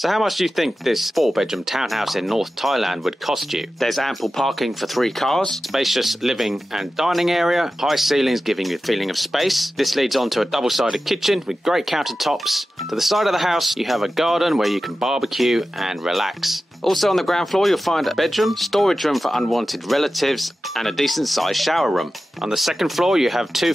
So, how much do you think this four bedroom townhouse in North Thailand would cost you? There's ample parking for three cars, spacious living and dining area, high ceilings giving you a feeling of space. This leads on to a double sided kitchen with great countertops. To the side of the house, you have a garden where you can barbecue and relax. Also on the ground floor, you'll find a bedroom, storage room for unwanted relatives, and a decent sized shower room. On the second floor, you have two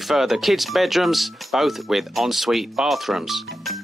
further kids' bedrooms, both with ensuite bathrooms.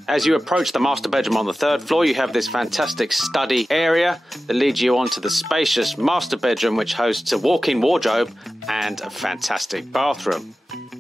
As you approach the master bedroom on the third floor, you have this fantastic study area that leads you onto the spacious master bedroom, which hosts a walk in wardrobe and a fantastic bathroom.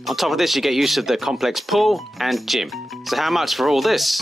On top of this, you get use of the complex pool and gym. So, how much for all this?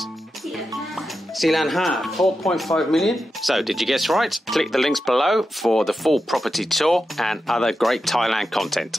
Sealand Ha, 4.5 million. So, did you guess right? Click the links below for the full property tour and other great Thailand content.